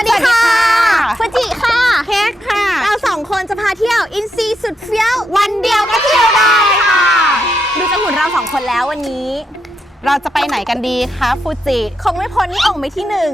วัสดีค่ะสวัสดีค่ะฟูจิค่ะ เค้กค่ะ เราสองคนจะพาเที่ยวอินซีสุดเฟี้ยว วันเดียวก็เที่ยวได้ค่ะดูจะหุ่นเราสองคนแล้ววันนี้ เราจะไปไหนกันดีคะฟูจิ คงไม่พ้นนี่อ่องใบที่หนึ่ง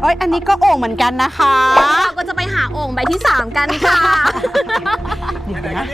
เอ้ยอันนี้ก็โอ่งเหมือนกันนะคะ เราก็จะไปหาโอ่งใบที่3กันค่ะ เดี๋ยวนะ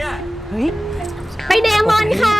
เฮ้ย ไปเดมอนค่ะ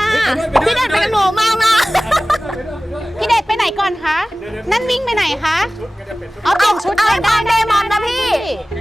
พี่เด็ดไปกับหนูมากนะพี่เดชไปไหน ก่อนคะ นั่นวิ่งไปไหนคะ เอาเปลี่ยนชุดเอาก่นตามเดมอนนะพี่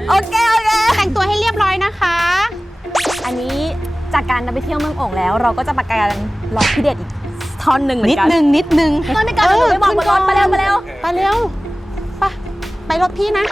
โอเคโอเค แต่งตัวให้เรียบร้อยนะคะ อันนี้จากการไปเที่ยวเมืองโอ่งแล้ว เราก็จะประการรอพี่เด็ดอีกท่อนหนึ่งเหมือนิดนกันนึงนิดนึงเออในการหนูไปบอกบนรถไปเร็วไปเร็วไปเร็วไปไปรถพี่นะ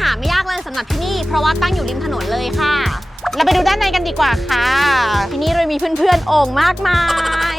หาไม่ยากเลยสำหรับที่นี่ เพราะว่าตั้งอยู่ริมถนนเลยค่ะ เราไปดูด้านในกันดีกว่าค่ะ ที่นี่เรามีเพื่อนๆโอ่งมากมาย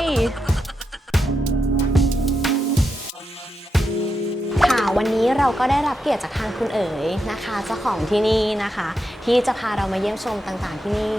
ค่ะวันนี้เราก็ได้รับเกียรติจากทางคุณเอ๋ยนะคะ เจ้าของที่นี่นะคะ ที่จะพาเรามาเยี่ยมชมต่างๆที่นี่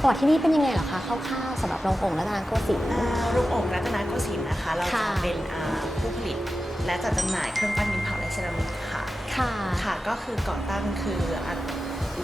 ประวัติที่นี่เป็นยังไงเหรอคะคร่าวๆสำหรับโรงโอ่งรัตนโกสินทร์อ่าโรงโอ่งรัตนโกสินทร์นะคะ เราค่ะจะเป็นอ่าผู้ผลิต และจัดจำหน่ายเครื่องปั้นดินเผาและเซรามิกค่ะ ค่ะ ค่ะก็คือก่อตั้งคืออ่า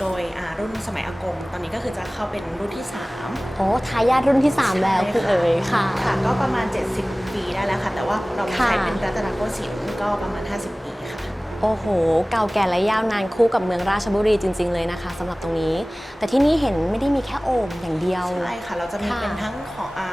โดยอ่ารุ่นสมัยอากง ตอนนี้ก็คือจะเข้าเป็นรุ่นที่ 3 โอ้ทายาทรุ่นที่ 3 แล้วคุณเอ๋ยค่ะ ค่ะ ก็ประมาณ 70 ปีได้แล้วค่ะ แต่ว่าเรามาค่ะใช้เป็นรัตนโกสินทร์ก็ประมาณ 50 ปีค่ะ โอ้โห เก่าแก่และยาวนานคู่กับเมืองราชบุรีจริง ๆ เลยนะคะสำหรับตรงนี้ แต่ที่นี่เห็นไม่ได้มีแค่โอ่งอย่างเดียว ใช่ค่ะ เราจะมีค่ะเป็นทั้งของอ่า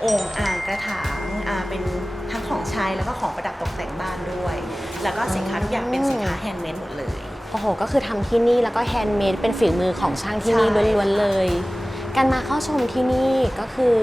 โอ่งอ่างกระถางอ่าเป็นทั้งของใช้แล้วก็ของประดับตกแต่งบ้านด้วย แล้วก็สินค้าทุกอย่างเป็นสินค้าแฮนด์เมดหมดเลย โอ้โห ก็คือทำที่นี่แล้วก็แฮนด์เมดเป็นฝีมือของช่างที่นี่ใช่ ล้วนๆเลย การมาเข้าชมที่นี่ก็คือ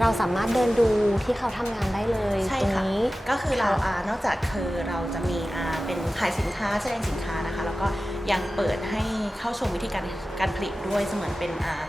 เราสามารถเดินดูที่เขาทำงานได้เลยใช่ตรงค่ะนี้ ก็คือเราค่ะอ่านอกจากคือเราจะมีอ่าเป็นขายสินค้าแสดงสินค้านะคะ แล้วก็ยังเปิดให้เข้าชมวิธีการการผลิตด้วยเสมือนเป็นอ่าอ่า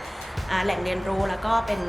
แหล่งเรียนรู้แล้วก็เป็น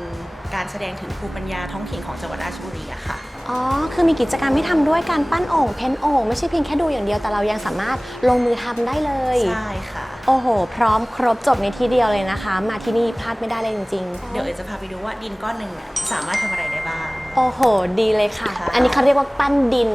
การแสดงถึงภูมิปัญญาท้องถิ่นของจังหวัดราชบุรีอะค่ะ อ๋อ คือมีกิจกรรมให้ทำด้วยการปั้นโอ่ง เพ้นโอ่ง ไม่ใช่เพียงแค่ดูอย่างเดียว แต่เรายังสามารถลงมือทำได้เลย ใช่ค่ะ โอ้โห พร้อมครบจบในที่เดียวเลยนะคะ มาที่นี่พลาดไม่ได้เลยจริงๆ เดี๋ยวเอ๋จะพาไปดูว่าดินก้อนหนึ่งเนี่ยสามารถทำอะไรได้บ้าง โอ้โห ดีเลยค่ะ ค่ะ อันนี้เขาเรียกว่าปั้นดิน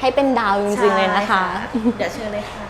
ให้เป็นดาวจริงๆเลยนะคะ ใช่เดี๋ยวเชิญเลยค่ะ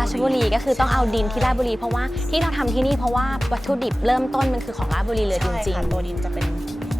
ราชบุรีก็คือต้องเอาดินที่ราชบุรี เพราะว่าที่เราทำที่นี่เพราะว่าวัตถุดิบเริ่มต้นมันคือของราชบุรีเลยจใช่ริงค่ะตัวดินจะเป็น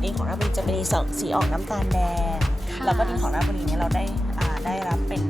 ดินของราชบุรีจะเป็นสีออกน้ำตาลแดงค่ะแล้วก็ดินของราชบุรีเนี่ยเราได้อ่าได้รับเป็น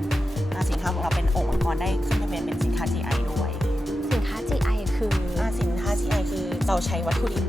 อ่าสินค้าของเราเป็นโอ่งมังกรได้ขึ้นทะเบียนเป็นสินค้า GI ด้วยๆสินค้า GI คืออ่าสินค้า GI คือเราใช้วัตถุดิบ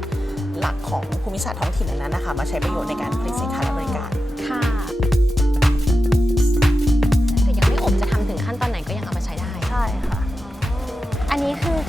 หลักของภูมิศาสตร์ท้องถิ่นอันนั้นนะคะมาใช้ประโยชน์ในการผลิตสินค้าและบริการค่ะ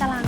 กำลัง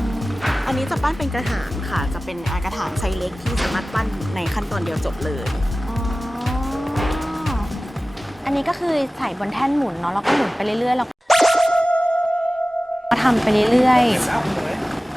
อันนี้จะปั้นเป็นกระถางค่ะ จะเป็นอ่ากระถางไซส์เล็กที่สามารถปั้นในขั้นตอนเดียวจบเลยอ๋ออันนี้ก็คือใส่บนแท่นหมุนเนาะแล้วก็หมุนไปเรื่อยๆแล้วก็ทำไปเรื่อยๆเอาเหมย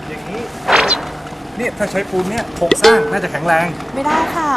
อย่างนี้เนี่ยถ้าใช้ปูนเนี่ยโครงสร้างน่าจะแข็งแรงไม่ได้ค่ะ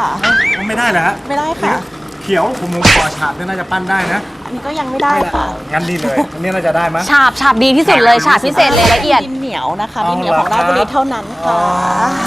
มันไม่ได้เหรอฮะไม่ได้ค่ะ เขียวผมมุมก่อฉาบเนี่ยน่าจะปั้นได้นะอั นนี้ก็ยังไม่ได้ค่ะงั้นนี่เลยอันนี้น่าจะได้มั้ย ฉาบฉาบดีที่สุดเลยฉาบพิเศษเลยละเอียด ดินเหนียวนะคะอ๋อดินเหนียวของราชบุรีเท่านั้นอ๋อ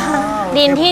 ค่ะ ดินที่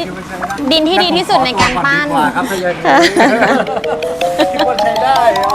ดินที่ดีที่สุดในการปั้นดีกว่าครับถ้าอย่างนี้คิดว่าใช้ได้อ๋อ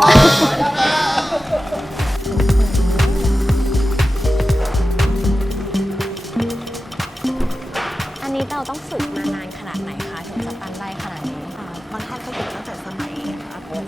อันนี้เราต้องฝึกมานานขนาดไหนคะถึงจะปั้นได้ขนาดนี้อ่าบางท่านก็อยู่ตั้งแต่สมัยอากง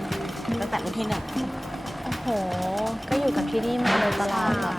ตั้งแต่รุ่นที่หนึ่ง โอ้โห ก็อยู่กับที่นี่มาโดยตลอดเหรอ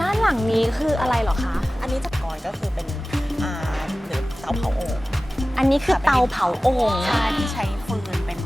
ด้านหลังนี้คืออะไรเหรอคะ อันนี้จากก่อนก็คือเป็นอ่าหรือเตาเผาโอ่งอันนี้คือเตาเผาโอ่งใช่ที่ใช้ฟืนเป็น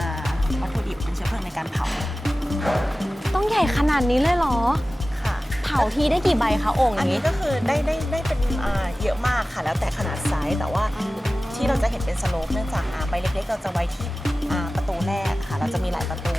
อ่าวัตถุดิบเป็นเชื้อเพลิงในการเผา ต้องใหญ่ขนาดนี้เลยเหรอค่ะเผาทีได้กี่ใบคะโอ่งออันย่างนี้นี้ก็คือได้ได้ได้เป็นอ่าเยอะมากค่ะ แล้วแต่ขนาดไซส์แต่ว่าที่เราจะเห็นเป็นสโลปเนื่องจากอ่าใบเล็กๆ เราจะไว้ที่ ประตูแรกค่ะ เราจะมีหลายประตู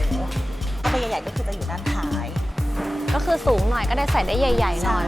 ประตูใหญ่ๆก็คือจะอยู่ด้านท้าย ก็คือสูงหน่อยก็ได้ใส่ได้ใหญ่ๆหน่อย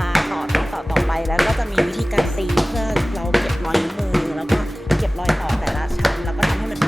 มาต่อต่อต่อไปแล้วก็จะมีวิธีการซีเพื่อเราเก็บรอยมือ แล้วก็เก็บรอยต่อแต่ละชั้น แล้วก็ทำให้มัน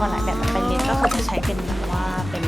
กรหลายแบบแต่เป็นเลนก็คือจะใช้เป็นแบบว่าเป็น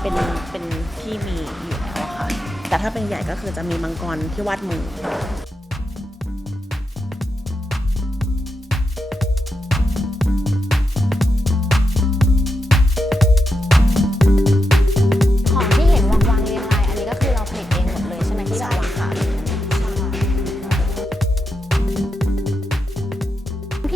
เป็นเป็นที่มีอยู่แล้วอะค่ะ แต่ถ้าเป็นใหญ่ก็คือจะมีมังกรที่วาดมือ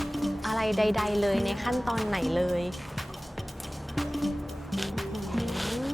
องจักรอะไรใด ๆ เลยในขั้นตอนไหนเลยอื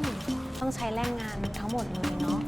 มต้องใช้แรงงานทั้งหมดเลยเนาะ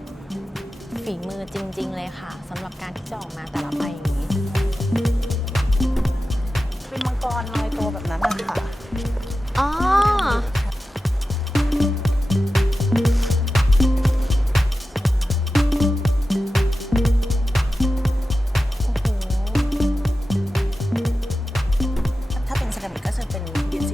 ฝีมือจริง ๆ เลยค่ะสำหรับการที่จะออกมาแต่ละใบอย่างนี้ เป็นมังกรลอยตัวแบบนั้นนะคะอ๋อ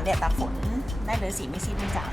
ตากแดดตากฝนได้เลยสีไม่ซีดไม่จาง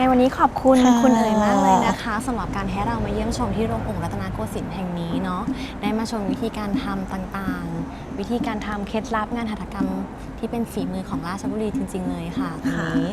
ในวันนี้ขอบคุณค่ะคุณเอ๋ยมากเลยนะคะสำหรับการให้เรามาเยี่ยมชมที่โรงองค์รัตนโกสินทร์แห่งนี้เนาะได้มาชมวิธีการทำต่างๆ วิธีการทำเคล็ดลับงานหัตถกรรมที่เป็นฝีมือของราชบุรีจริง ๆ เลยค่ะตรงนี้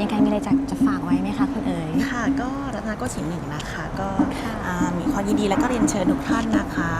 ยังไงมีอะไรจะจะฝากไว้ไหมคะคุณเอ๋ย ค่ะก็รัตนโกสินทร์หนึ่งนะคะ ก็ค่ะ อ่ามีความยินดีและก็เรียนเชิญทุกท่านนะคะ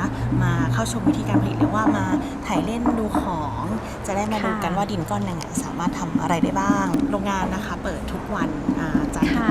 มาเข้าชมวิธีการผลิตหรือว่ามาถ่ายเล่นดูของ จะได้มาดูกันว่าดินก้อนหนึ่งอะสามารถทำอะไรได้บ้าง โรงงานนะคะ เปิดทุกวันอ่าจันทร์ถึง ค่ะ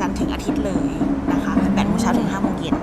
จันทร์ถึงอาทิตย์เลยนะคะ8โมงเช้าถึง5โมงเย็น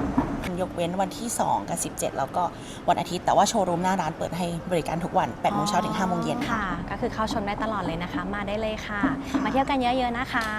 ยกเว้นวันที่ 2 กับ 17 แล้วก็วันอาทิตย์ แต่ว่าโชว์รูมหน้าร้านเปิดให้บริการทุกวัน8โมงเช้าถึง5โมงเย็นค่ะค่ะก็คือเข้าชมได้ตลอดเลยนะคะ มาได้เลยค่ะค่ะมาเที่ยวกันเยอะๆนะคะ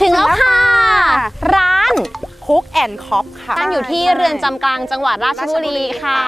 ถึงแล้วค่ะ ร้านคุกแอนคอปค่ะตั้งอยู่ที่เรือนจำกลางจังหวัดราชบุรีค่ะ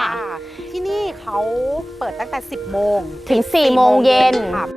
ที่นี่เขาเปิดตั้งแต่ 10 โมง ถึง 4 โมงเย็นค่ะ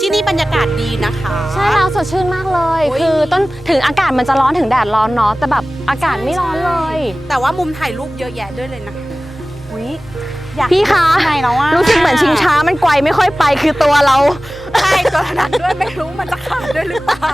ที่นี่บรรยากาศดีนะคะ ใช่แล้วสดชื่นมากเลยโอ้ยคือต้นถึงอากาศมันจะร้อนถึงแดดร้อนเนาะแต่แบบอากาศไม่ร้อนเลย แต่ว่ามุมถ่ายรูปเยอะแยะด้วยเลยนะคะอุ๊ยอยากพี่คะข้างในแล้วอะรู้สึกเหมือนชิงช้ามันไกวไม่ค่อยไปคือตัวเรา ใช่ตัวนั้นด้วยไม่รู้มันจะขาดด้วยหรือเปล่า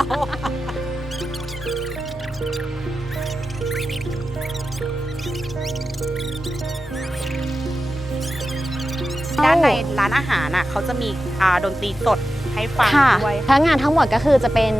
ด้านในร้านอาหารน่ะเขาจะมีอ่าดนตรีสดให้ฟังค่ะด้วย ทั้งงานทั้งหมดก็คือจะเป็น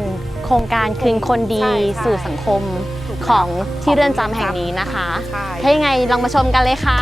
โครงการคืนคนดีใช่ใช่ สู่สังคมถูกของที่เรือนจำแห่งนี้นะคะ ใช่ถ้ายังไงลองมาชมกันเลยค่ะ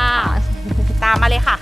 ตามมาเลยค่ะ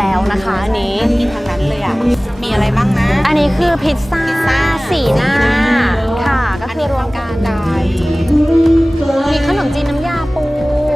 แล้วนะคะอันนี้น่ากินทางนั้นเลยอะ มีอะไรบ้างนะ อันนี้คือพิซซ่าพิซซ่าสีหน้าสีหน้าค่ะ ก็คือรวมกันไก่มีขนมจีนน้ำยาปู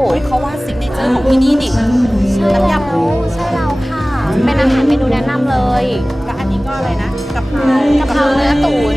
โอ้ยเขาว่าซิกเนเจอร์ของที่นี่นี่ใช่น้ำยาปูใช่แล้วค่ะ เป็นอาหารเมนูแนะนำเลยแล้วอันนี้ก็อะไรนะกะเพรากะเพราเนื้อตุ๋น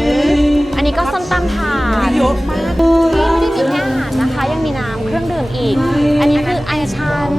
อันนี้ก็ส้มตำถาดเยอะมากนี่ไม่ได้มีแค่อาหารนะคะ ยังมีน้ำเครื่องดื่มอีก อันนี้คือไอชัน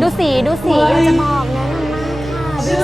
ดูสีดูสีอยากจะบอก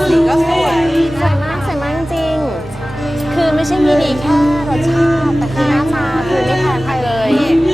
สีก็สวยสวยมากสวยมากจริงๆคือไม่ใช่มีดีแค่รสชาติแต่คือหน้าตาคือไม่แพ้ใครเลย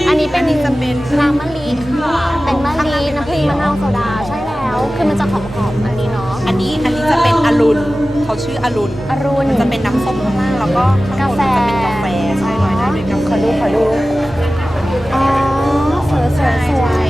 อันนี้เป็นจะเป็นน้ำมะลิค่ะเป็นมะลิน้ำผึ้งมะนาวโซดาใช่แล้ว คือมันจะหอมๆอันนี้เนาะอันนี้อันนี้จะเป็นอรุณเขาชื่ออรุณอรุณจะเป็นน้ำส้มข้างล่างแล้วก็ข้างบนจะเป็นกาแฟใช่ลอยได้ด้วยกาแฟขอดูขอดูอ๋อสวยสวยสวย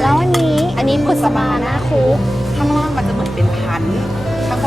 แล้วอันนี้อันนี้ผุดสบาหน้าคุกข้างล่างมันจะเหมือนเป็นพันธุ์ข้างบ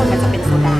นมันจะเป็นโซดา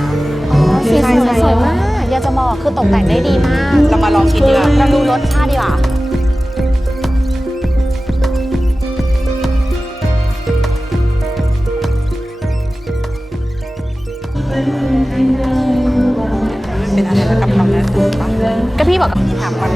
อ๋อสีสวยสวยมาก อยากจะบอกคือตกแต่งได้ดีมากเรามาลองชิมดีกว่าเราดูรสชาติดีกว่าเป็นอะไรนะกับเราเนื้อตุ๋นปะก็พี่บอกที่ถามก่อน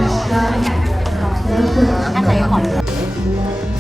อาศัยขอนเราเดิน